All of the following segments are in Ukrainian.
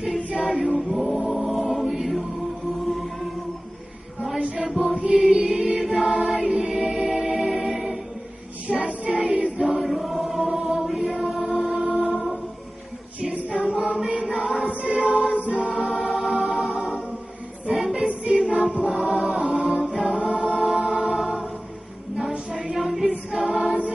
світиться любов'ю, майже Бог її дає.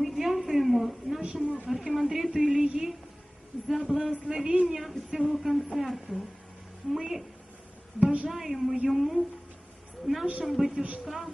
Ми дякуємо нашому архімандриту Ілії за благословення цього концерту. Ми бажаємо йому, нашим батюшкам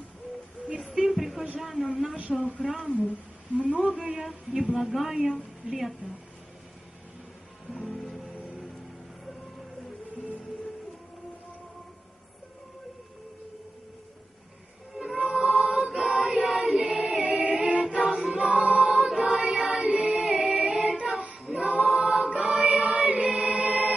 і всім прихожанам нашого храму многое і благая лето.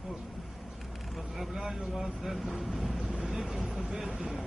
прекрасному Богу. Поздравляю вас с этим великим событием.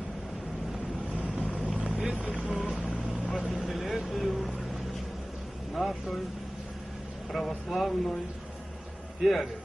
Тысячу двадцатилетию нашей православной веры.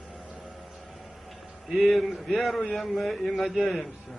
И веруем мы и надеемся,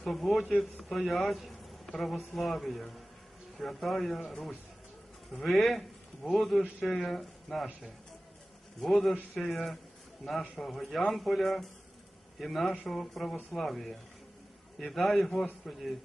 что будет стоять православие, Святая Русь. Вы будущее наше, будущее нашего Ямполя и нашего православия. И дай, Господи,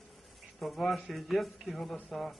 что ваши детские голоса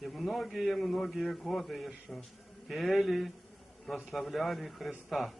и многие-многие годы еще пели, прославляли Христа.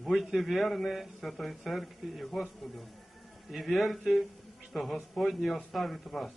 Будьте верны Святой Церкви и Господу, и верьте, что Господь не оставит вас.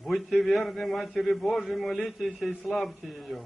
Будьте верны Матери Божией, молитесь и славьте ее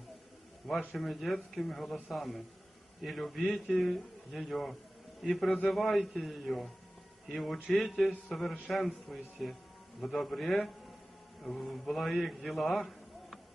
вашими детскими голосами, и любите ее, и призывайте ее, и учитесь, совершенствуйте в добре, в благих делах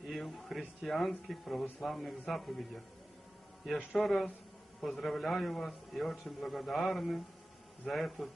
и в христианских православных заповедях. Еще раз поздравляю вас и очень благодарны за этот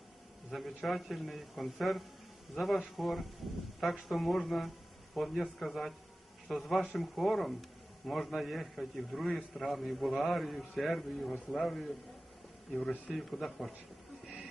замечательный концерт, за ваш хор. Так что можно вполне сказать, что с вашим хором можно ехать и в другие страны, и в Болгарию, и в Сербию, и в Югославию, и в Россию, куда хочешь.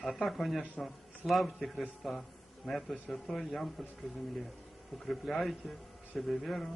А так, конечно, славьте Христа на этой святой Ямпольской земле. Укрепляйте в себе веру,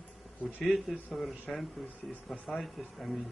учитесь, совершенствуйтесь и спасайтесь. Аминь.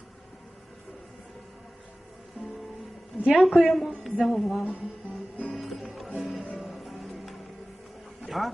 Дякуємо за увагу. А?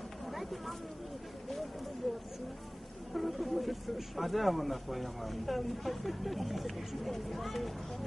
А де вона твоя мама?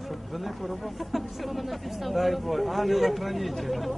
Щоб велику роботу? Дай Боже, ангела хранителя.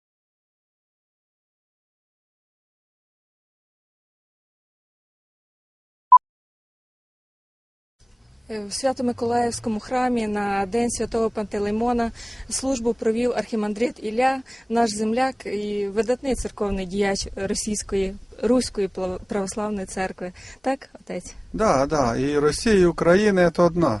В Свято-Миколаївському храмі на День Святого Пантелеймона службу провів архімандрит Ілля, наш земляк і видатний церковний діяч російської руської православної церкви. Так, отець? Да, да, і Росія, і Україна це одна.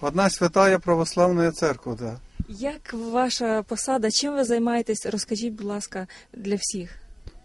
Одна святая православна церква, да. Як ваша посада? Чим ви займаєтесь? Розкажіть, будь ласка, для всіх.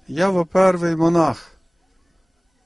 Я во перший монах.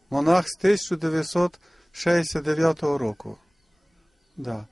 Монах з 1969 року. Да.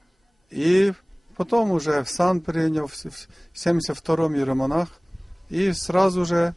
І потім уже в сан прийняв в 72-м єромонах і сразу же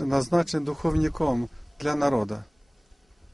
назначен духовником для народу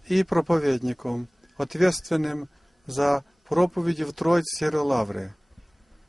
і проповідником, ответственним за проповіді в Троиці Сіролаври.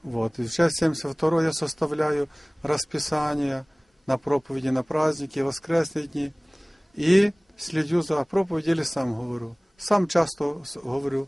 Вот. И сейчас 72 я составляю расписание на проповеди на праздники, воскресные дни. И следю за проповедью или сам говорю. Сам часто говорю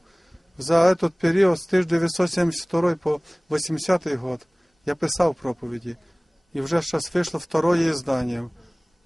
За этот период с 1972 по 80 год я писал проповеди. И уже сейчас вышло второе издание.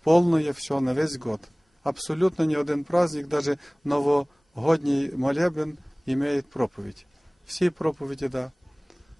Полное все на весь год. Абсолютно ни один праздник, даже новогодний молебен имеет проповедь. Все проповеди, да.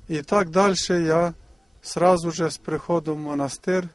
И так дальше я сразу же с приходом в монастырь,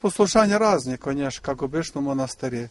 послушання разні, конечно, как обычно в монастыре.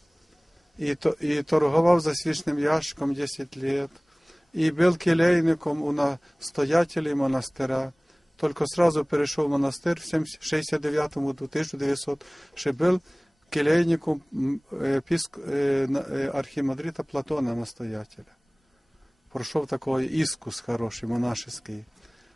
И, то, и торговал засвечным ящиком 10 лет, и был келейником у настоятелей монастыря. Только сразу перешел в монастырь в 69 году, 1900, ще был келейником м, еписк, е, на- е, архимандрита Платона настоятеля. Прошел такой искус хороший, монашеский.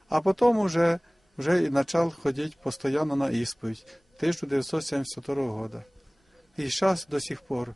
А потом уже, уже и начал ходить постоянно на исповедь 1972 года. И сейчас до сих пор.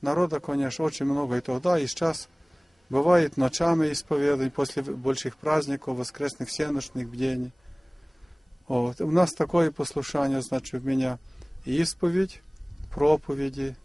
Народа, конечно, очень много и тогда, и сейчас. Бывает ночами исповедань после больших праздников, воскресных всеночных бдений. Вот. У нас такое послушание, значит, у меня и исповедь, проповеди,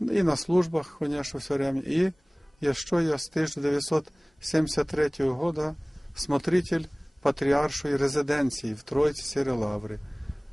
и на службах, конечно, все время. И еще я с 1973 года смотритель патриаршей резиденции в Троице Сирилавры.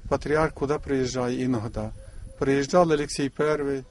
Патриарх куда приезжает иногда. Приезжал Алексей I,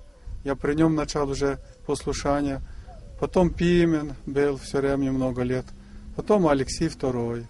я при нем начал уже послушание. Потом Пимен был все время много лет. Потом Алексей II.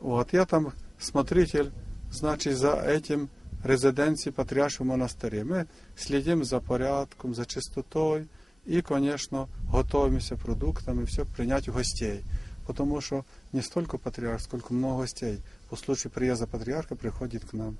Вот, я там смотритель, значит, за этим резиденцией Патриаршего монастыря. Мы следим за порядком, за чистотой и, конечно, готовимся продуктами, все к принятию гостей. Потому что не столько патриарх, сколько много гостей. По случаю приезда патриарха приходит к нам.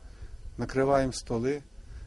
Накрываем столы.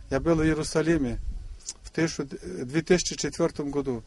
Я был в Иерусалиме в 2004 году.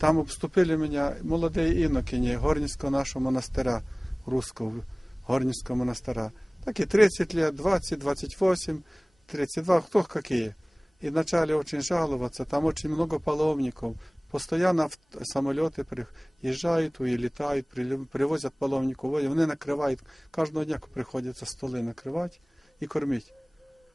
Там обступили меня молодые инокини Горницкого нашего монастыря, русского Горницкого монастыря. Такие 30 лет, 20, 28, 32, кто какие. И начали очень жаловаться, там очень много паломников. Постоянно в самолеты приезжают и летают, прилю- привозят паломников, и вони накривають, кожного дня приходится столи накрывать и кормить.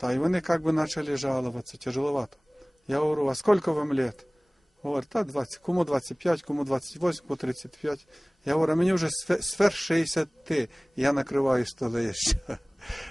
Та и вони как бы начали жаловаться, тяжеловато. Я говорю, а сколько вам лет? Говорит, та 20, кому 25, кому 28, кому 35. Я говорю, а мені вже сверх 60, я накриваю столи ще.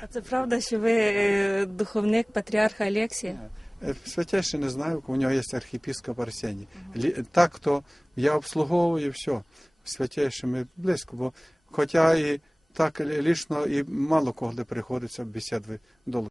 А це правда, що ви е, духовник патріарха Алексія? Е, Святейший не знаю, у нього є архієпископ Арсеній. Лі- Так, то я обслуговую все. Святейшими близько, бо хоча і так лічно і мало кого де приходиться бесідувати долу.